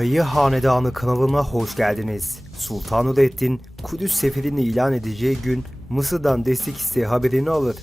Suriye Hanedanı kanalına hoş geldiniz. Sultan Nurettin, Kudüs seferini ilan edeceği gün Mısır'dan destek isteği haberini alır.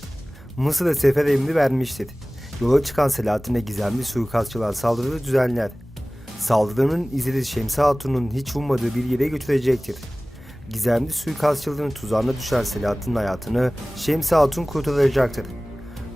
Mısır'a sefer emri vermiştir. Yola çıkan Selahattin'e gizemli suikastçılar saldırı düzenler. Saldırının izleri Şemsi Hatun'un hiç ummadığı bir yere götürecektir. Gizemli suikastçıların tuzağına düşer Selahattin'in hayatını Şemsi Hatun kurtaracaktır.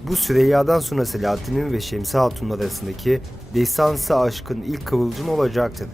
Bu Süreyya'dan sonra Selahattin'in ve Şemsi Hatun'un arasındaki destansı aşkın ilk kıvılcım olacaktır.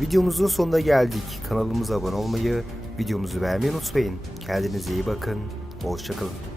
Videomuzun sonuna geldik. Kanalımıza abone olmayı, videomuzu beğenmeyi unutmayın. Kendinize iyi bakın. Hoşçakalın.